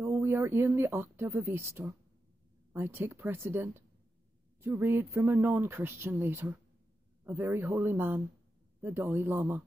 Though we are in the octave of Easter, I take precedent to read from a non Christian later, a very holy man, the Dalai Lama.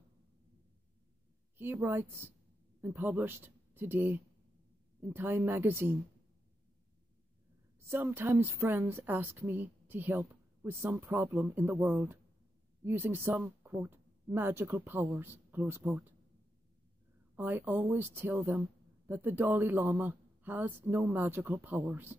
He writes and published today in Time magazine. Sometimes friends ask me to help with some problem in the world using some, quote, magical powers, close quote. I always tell them that the Dalai Lama has no magical powers.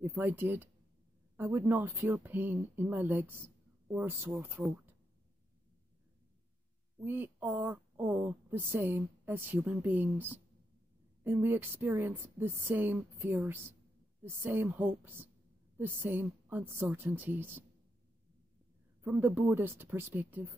If I did, I would not feel pain in my legs or a sore throat. We are all the same as human beings, and we experience the same fears, the same hopes, the same uncertainties. From the Buddhist perspective,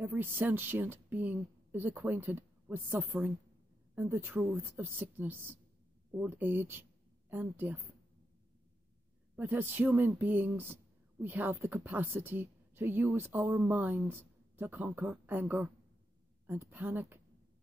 every sentient being is acquainted with suffering and the truths of sickness, old age, and death. But as human beings, we have the capacity to use our minds to conquer anger and panic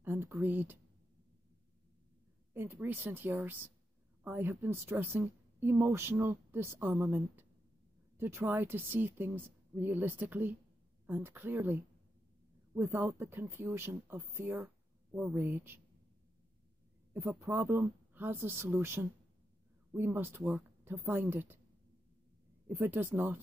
and greed. In recent years, I have been stressing emotional disarmament to try to see things realistically and clearly without the confusion of fear or rage. If a problem has a solution, we must work to find it. If it does not,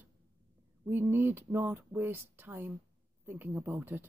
we need not waste time thinking about it.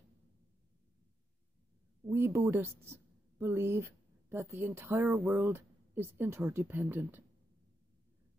We Buddhists believe that the entire world is interdependent.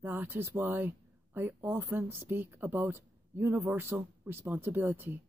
That is why I often speak about universal responsibility.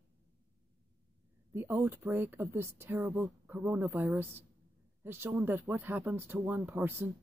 The outbreak of this terrible coronavirus has shown that what happens to one person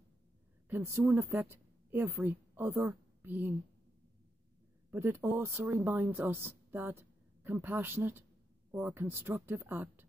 can soon affect every other being but it also reminds us that compassionate or constructive act,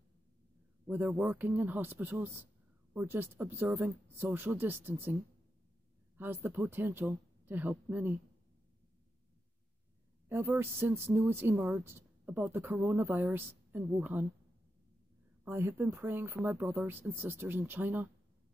whether working in hospitals or just observing social distancing, has the potential to help many. Ever since news emerged about the coronavirus in Wuhan, I have been praying for my brothers and sisters in China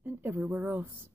and everywhere else.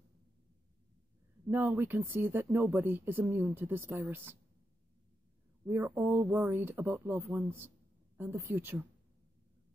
Now we can see that nobody is immune to this virus. We are all worried about loved ones and the future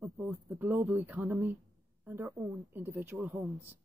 of both the global economy and our own individual homes.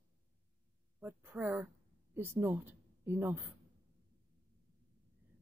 But prayer is not enough.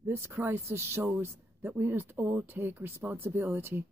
This crisis shows that we must all take responsibility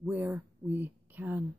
where we can.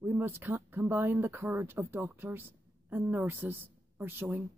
We must co combine the courage of doctors and nurses are showing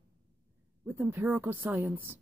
with empirical science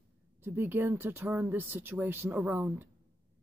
to begin to turn this situation around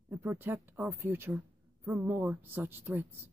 and protect our future from more such threats.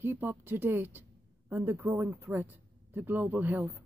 Keep up to date on the growing threat to global health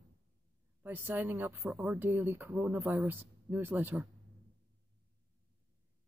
by signing up for our daily coronavirus newsletter.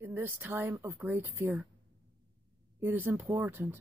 In this time of great fear, it is important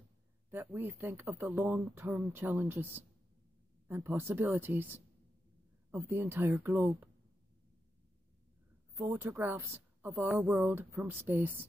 that we think of the long term challenges and possibilities of the entire globe photographs of our world from space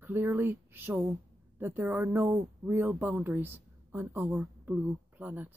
clearly show that there are no real boundaries on our blue planet.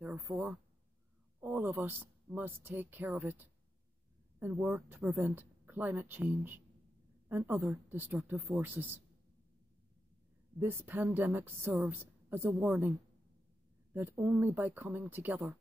Therefore, all of us must take care of it and work to prevent climate change and other destructive forces. This pandemic serves as a warning that only by coming together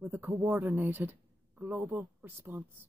with a coordinated global response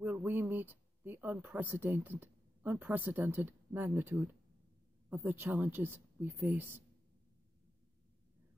will we meet the unprecedented, unprecedented magnitude of the challenges we face.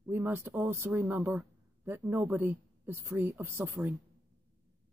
We must also remember that nobody is free of suffering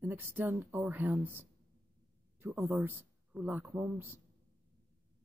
and extend our hands to others who lack homes,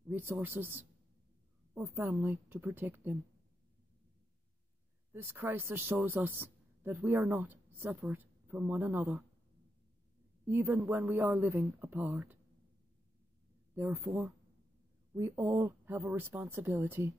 resources, or family to protect them. This crisis shows us that we are not separate from one another even when we are living apart. Therefore, we all have a responsibility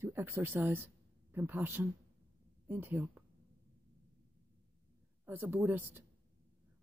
to exercise compassion and help. As a Buddhist,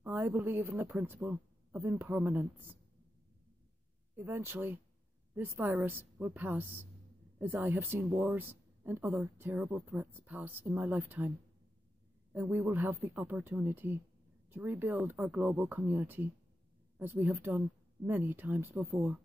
I believe in the principle of impermanence. Eventually, this virus will pass, as I have seen wars and other terrible threats pass in my lifetime, and we will have the opportunity to rebuild our global community as we have done many times before.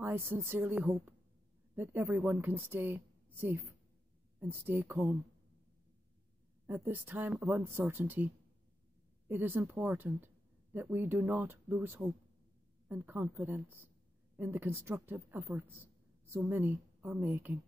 I sincerely hope that everyone can stay safe and stay calm. At this time of uncertainty, it is important that we do not lose hope and confidence in the constructive efforts so many are making.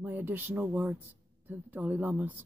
My additional words to the Dalai Lamas.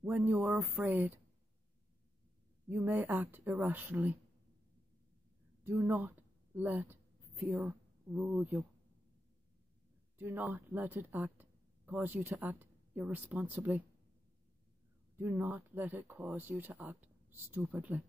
When you are afraid, you may act irrationally. Do not let fear rule you. Do not let it act, cause you to act irresponsibly. Do not let it cause you to act stupidly.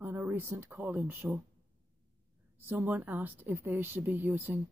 On a recent call in show, someone asked if they should be using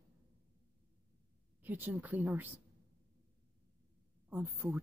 kitchen cleaners on food.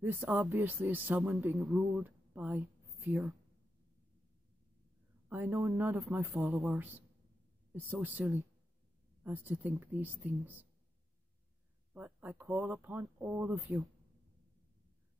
This obviously is someone being ruled by fear. I know none of my followers is so silly as to think these things. But I call upon all of you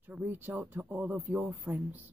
to reach out to all of your friends,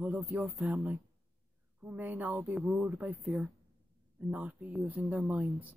all of your family, who may now be ruled by fear and not be using their minds.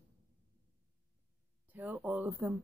Tell all of them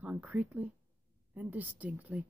concretely and distinctly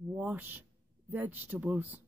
wash vegetables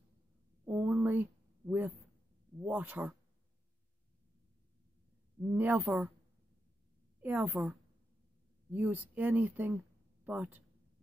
only with water. Never, ever use anything but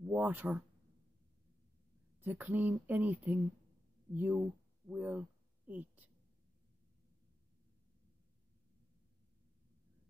water to clean anything you will eat.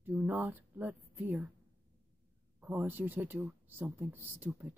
Do not let fear cause you to do something stupid.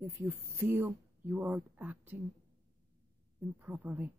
If you feel you are acting improperly,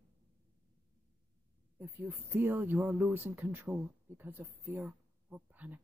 if you feel you are losing control because of fear or panic.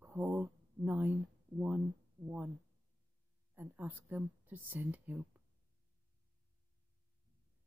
Call 911 and ask them to send help.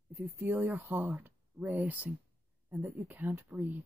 If you feel your heart racing and that you can't breathe,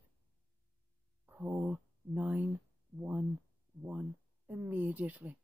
call 911 immediately.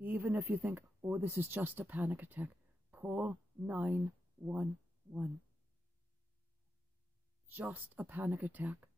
Even if you think, oh, this is just a panic attack, call 911 just a panic attack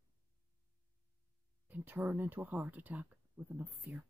can turn into a heart attack with enough fear.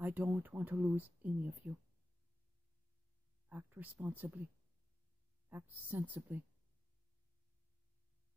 I don't want to lose any of you. Act responsibly. Act sensibly.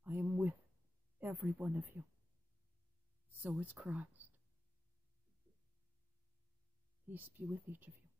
I am with every one of you. So is Christ. Peace be with each of you.